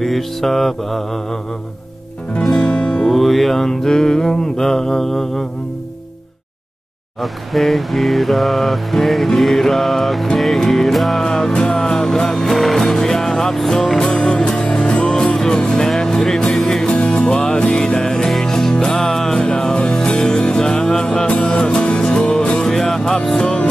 Bir sabah uyandığımda Ak nehir, ak nehir, ak nehir, ak ak ak konuya hapsolmuş Buldum nehrimi, vadiler işgal altında Konuya hapsolmuş,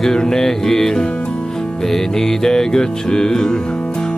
özgür nehir, beni de götür.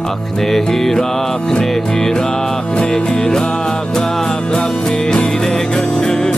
Ak nehir, ak nehir, ak nehir, ak ak ak beni de götür.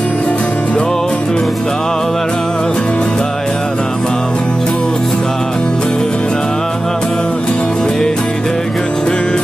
Doğdum dağlara dayanamam tutsaklığına Beni de götür.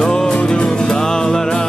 Doğdum dağlara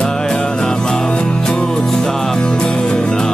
dayanamam tutsaklığına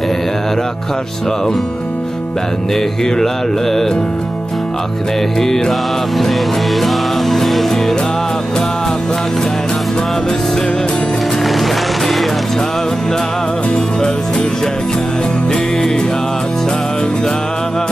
Eğer akarsam ben nehirlerle Ak nehir, ak nehir, ak nehir, ak ak ak sen akmalısın Kendi yatağında, özgürce kendi yatağında.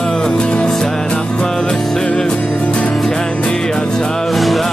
Sen akmalısın kendi yatağında,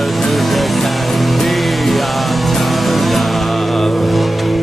özgürce kendi yatağında.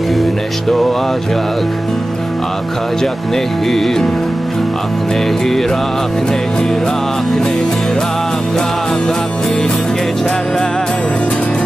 Güneş doğacak, akacak nehir Ak nehir, ak nehir, ak nehir, ak ak ak gelip geçerler.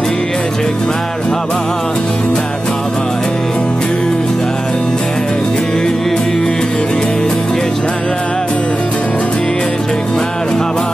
Diyecek merhaba, merhaba ey güzel nehir. Gelip geçerler. Diyecek merhaba,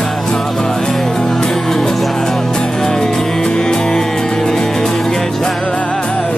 merhaba ey güzel nehir. Gelip geçerler.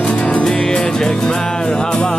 Diyecek merhaba,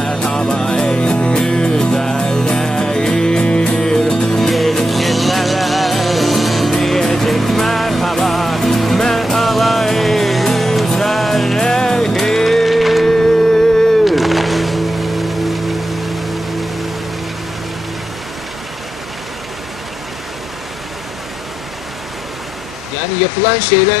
Yani yapılan şeyler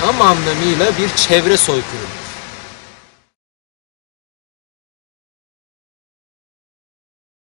tam anlamıyla bir çevre soykırımı.